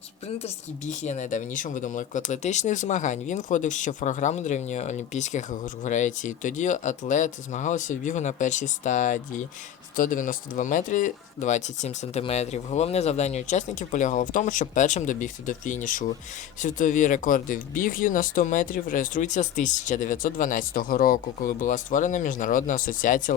Спринтерський біг є найдавнішим видом легкоатлетичних змагань. Він входив ще в програму древньої Олімпійських Греції. Тоді атлети змагалися в бігу на першій стадії 192 метри 27 сантиметрів. Головне завдання учасників полягало в тому, щоб першим добігти до фінішу. Світові рекорди в біг'ю на 100 метрів реєструються з 1912 року, коли була створена Міжнародна асоціація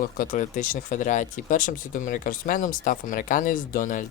легкоатлетичних федерацій. Першим світовим рекордсменом став американець Дональд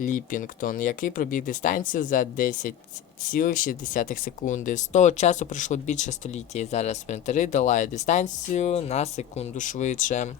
Ліпінгтон, який пробіг дистанцію за 10,6 секунди. З того часу пройшло більше століття, і зараз спринтери долають дистанцію на секунду швидше.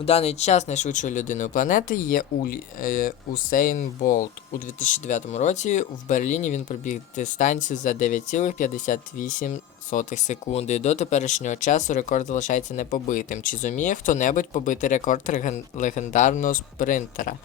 У даний час найшвидшою людиною планети є Уль, е, Усейн Болт. У 2009 році в Берліні він пробіг дистанцію за 9,58 секунди. До теперішнього часу рекорд залишається непобитим. Чи зуміє хто-небудь побити рекорд легендарного спринтера?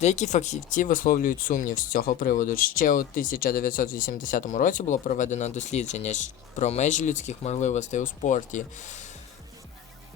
Деякі фахівці висловлюють сумнів з цього приводу. Ще у 1980 році було проведено дослідження про межі людських можливостей у спорті.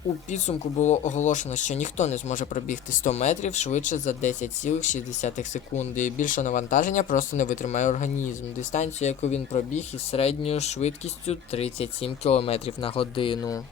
У підсумку було оголошено, що ніхто не зможе пробігти 100 метрів швидше за 10,6 секунди. Більше навантаження просто не витримає організм. Дистанцію, яку він пробіг із середньою швидкістю 37 км на годину.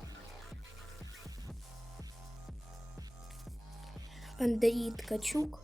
Андрій Ткачук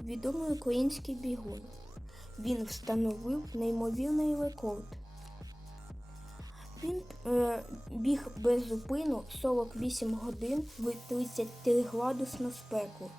відомий український бігун. Він встановив неймовірний рекорд. Він е, біг без зупину 48 годин в 33 градусну спеку.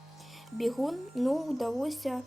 Бігуну вдалося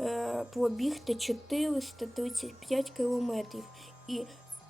е, пробігти 435 кілометрів і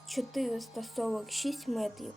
446 метрів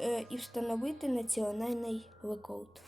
е, і встановити національний рекорд.